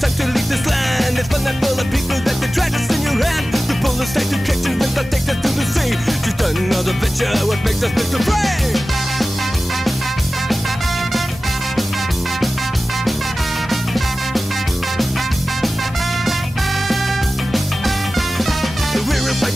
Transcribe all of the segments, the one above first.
time to leave this land. It's and full of people that the treasures in your hand. The bullets take to catch you and that takes us to the sea. Just another venture, what makes us Mr. Free? fight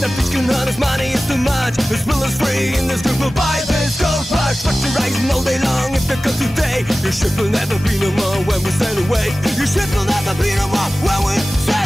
the fish can earn his money is too much. This will is free in this group will buy this gold rush. Fluctuating all day long if it comes today. Your ship will never be no more when we sail away. Your ship will never be no more when we sail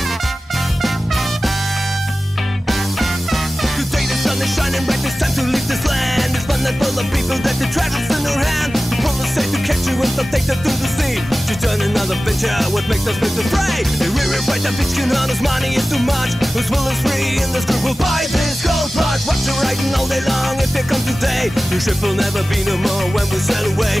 to the sea. Just turn another venture, what makes us Mr. Free? They really fight the bitch can earn us money is too much. This will is free and this group will buy this gold rush. Watch you riding all day long if it comes today. Your ship will never be no more when we sail away.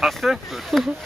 Hast du? Gut.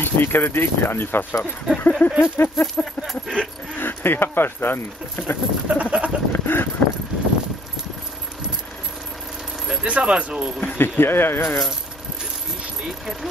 Die Kniekette, die ich mir angefasst habe. ich hab verstanden. Das ist aber so, Rüdi. Ja, ja, ja, ja. Das ist die Schneekette,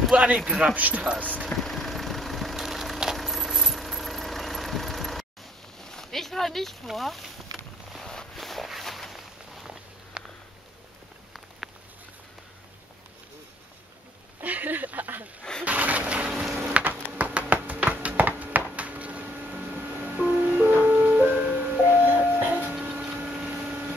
die du angegrapscht hast. Ich war nicht vor.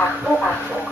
Achtung, Achtung.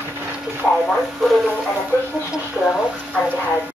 Die Seilbahn wurde wegen einer technischen Störung angehalten.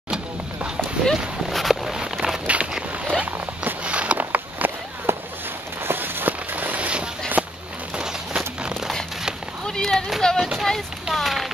Rudi, das ist aber ein Scheißplan.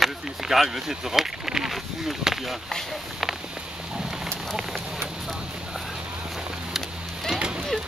Das ist, egal, wir müssen jetzt so rauf gucken, so tun, als ob hier...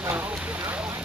Oh.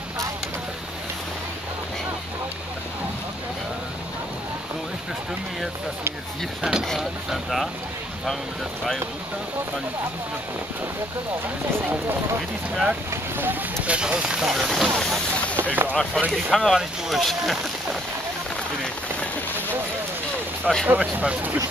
Bestimme jetzt, dass wir jetzt hier lang fahren, ist dann da. Dann fahren wir mit der 3 runter, fahren den Süden wieder hoch. Vom Friedrichsberg, vom Friedrichsberg aus kommen wir dann Ey, du Arsch, vor allem die Kamera nicht durch. nee, nee. Fahr durch, fahr durch.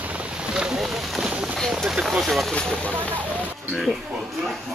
Nee.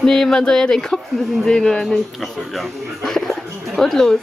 Nee, man soll ja den Kopf ein bisschen sehen, oder nicht? Achso, ja. Und los.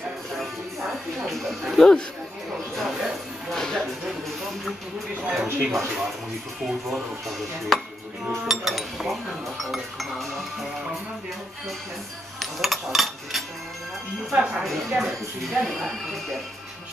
Los. Sima, sima, mondjuk a fúdban, ott az a svéd. Most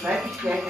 meg is kell